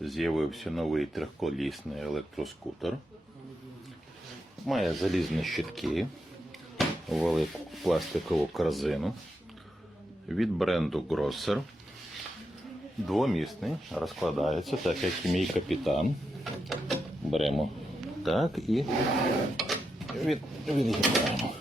з'явився новий трьохколісний електроскутер. Має залізні щитки, велику пластикову корзину від бренду Grosser. Двомісний, розкладається, так як і мій капітан. Беремо так і від, відгибаємо.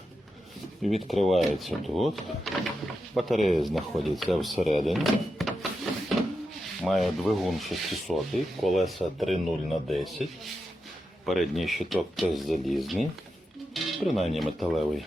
Відкривається тут. Батарея знаходиться всередині. Має двигун 600, колеса 3.0 на 10. Передній щиток теж залізний, принаймні металевий.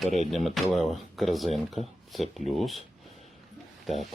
Передня металева корзинка, це плюс. Так,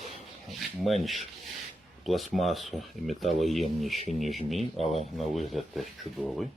менш пластмасу і металоємніший, ніж мій, але на вигляд теж чудовий.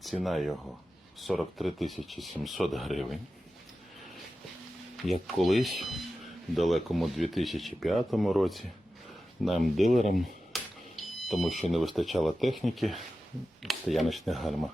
Ціна його 43 700 гривень. Як колись, в далекому 2005 році, нам дилерам, тому що не вистачало техніки, стояночне гальма,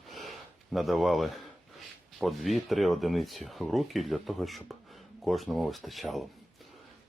надавали по 2-3 одиниці в руки для того, щоб кожному вистачало.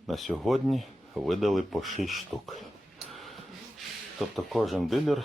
На сьогодні видали по 6 штук. Тобто кожен дилер,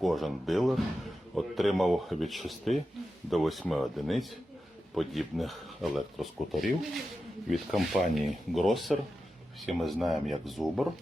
кожен дилер отримав від 6 до 8 одиниць подібних електроскутерів від компанії Grosser. Всі ми знаємо як Zubr.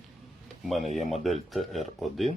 У мене є модель ТР1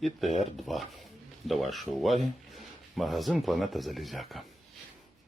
і ТР2. До вашої уваги, магазин Планета Залізяка.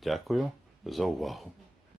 Дякую за увагу.